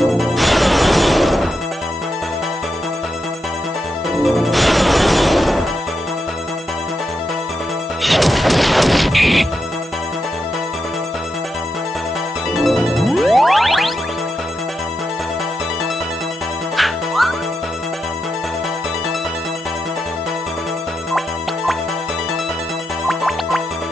You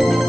you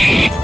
you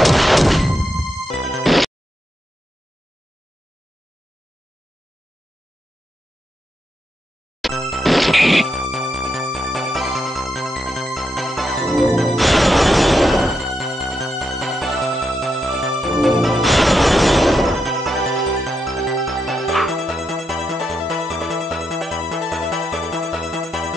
you